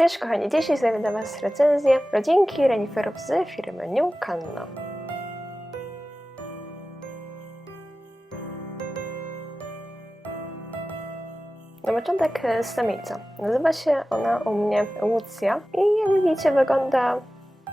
Cześć kochani, dzisiaj zrobię dla Was recenzję rodzinki reniferów z firmy New Canna. Na początek e, samica. Nazywa się ona u mnie Lucja i jak widzicie wygląda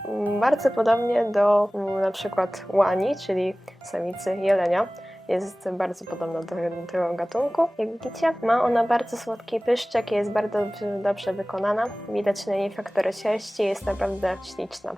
mm, bardzo podobnie do mm, na przykład łani, czyli samicy jelenia. Jest bardzo podobna do tego gatunku. Jak widzicie, ma ona bardzo słodki pyszczek, jest bardzo dobrze wykonana. Widać na niej faktory sierści, jest naprawdę śliczna.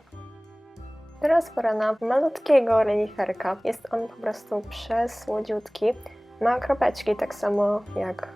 Teraz pora na malutkiego reniferka. Jest on po prostu przesłodziutki. Ma kropeczki, tak samo jak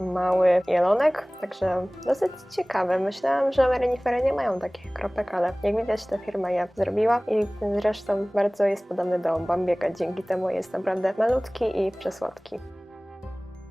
e, mały jelonek, także dosyć ciekawe. Myślałam, że renifery nie mają takich kropek, ale jak widać ta firma je zrobiła i zresztą bardzo jest podobny do Bambiega, dzięki temu jest naprawdę malutki i przesłodki.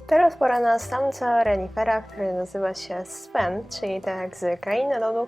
Teraz pora na samca renifera, który nazywa się Sven, czyli tak z Krainy Lodu.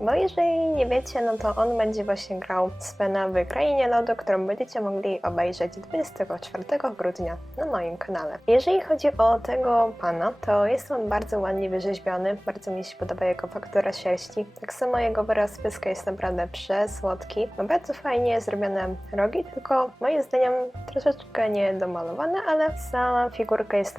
Bo jeżeli nie wiecie, no to on będzie właśnie grał Svena w Krainie Lodu, którą będziecie mogli obejrzeć 24 grudnia na moim kanale. Jeżeli chodzi o tego pana, to jest on bardzo ładnie wyrzeźbiony, bardzo mi się podoba jego faktura sierści. Tak samo jego wyraz pyska jest naprawdę przesłodki. Ma bardzo fajnie zrobione rogi, tylko moim zdaniem troszeczkę niedomalowane, ale sama figurka jest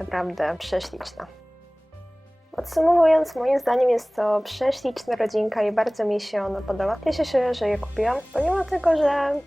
naprawdę prześliczna. Podsumowując, moim zdaniem jest to prześliczna rodzinka i bardzo mi się ona podoba. Cieszę się, że je kupiłam, pomimo tego, że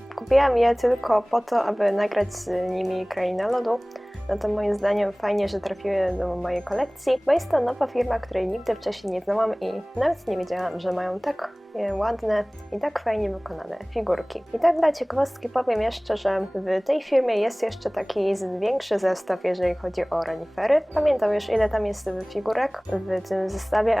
yy, kupiłam je tylko po to, aby nagrać z nimi Krainę Lodu. No to moim zdaniem fajnie, że trafiły do mojej kolekcji, bo jest to nowa firma, której nigdy wcześniej nie znałam i nawet nie wiedziałam, że mają tak ładne i tak fajnie wykonane figurki. I tak dla ciekawostki powiem jeszcze, że w tej firmie jest jeszcze taki większy zestaw, jeżeli chodzi o renifery. Pamiętam już ile tam jest figurek w tym zestawie,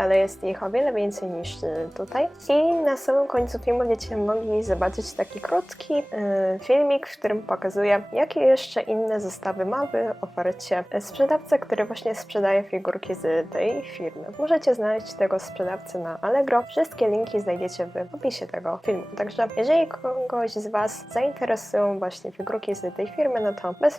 ale jest ich o wiele więcej niż e, tutaj. I na samym końcu filmu będziecie mogli zobaczyć taki krótki e, filmik, w którym pokazuję, jakie jeszcze inne zestawy ma w ofercie sprzedawca, który właśnie sprzedaje figurki z tej firmy. Możecie znaleźć tego sprzedawcę na Allegro. Wszystkie linki znajdziecie w opisie tego filmu. Także jeżeli kogoś z Was zainteresują właśnie figurki z tej firmy, no to bez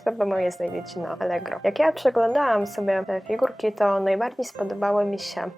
problemu je znajdziecie na Allegro. Jak ja przeglądałam sobie figurki, to najbardziej spodobały mi się y,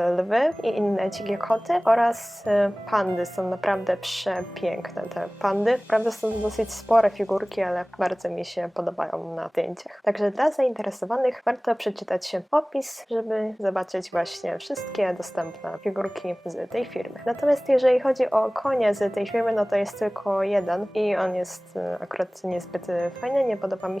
lwy i inne dzikie koty oraz y, pandy. Są naprawdę przepiękne te pandy. Prawda są to dosyć spore figurki, ale bardzo mi się podobają na zdjęciach. Także dla zainteresowanych warto przeczytać się opis, żeby zobaczyć właśnie wszystkie dostępne figurki z tej firmy. Natomiast jeżeli chodzi o konie z tej firmy, no to jest tylko jeden i on jest y, akurat niezbyt y, fajny, nie podoba mi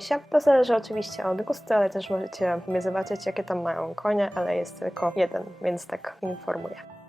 się. To zależy oczywiście od gustu, ale też możecie sobie zobaczyć, jakie tam mają konie, ale jest tylko jeden, więc tak informuję.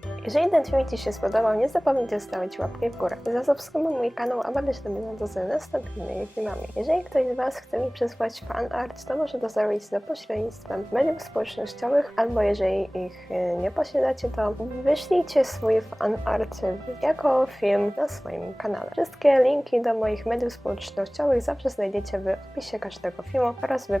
Jeżeli ten film Ci się spodobał, nie zapomnijcie zostawić łapki w górę. Zasubskrybuj mój kanał, aby być na bieżąco z następnymi filmami. Jeżeli ktoś z Was chce mi przesłać fan art, to może to zrobić za pośrednictwem mediów społecznościowych, albo jeżeli ich y, nie posiadacie, to wyślijcie swój fan art jako film na swoim kanale. Wszystkie linki do moich mediów społecznościowych zawsze znajdziecie w opisie każdego filmu oraz w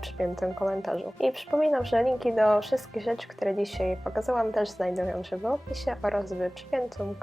przypiętym komentarzu. I przypominam, że linki do wszystkich rzeczy, które dzisiaj pokazałam, też znajdują się w opisie oraz w przypiętym.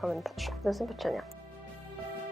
Do zobaczenia.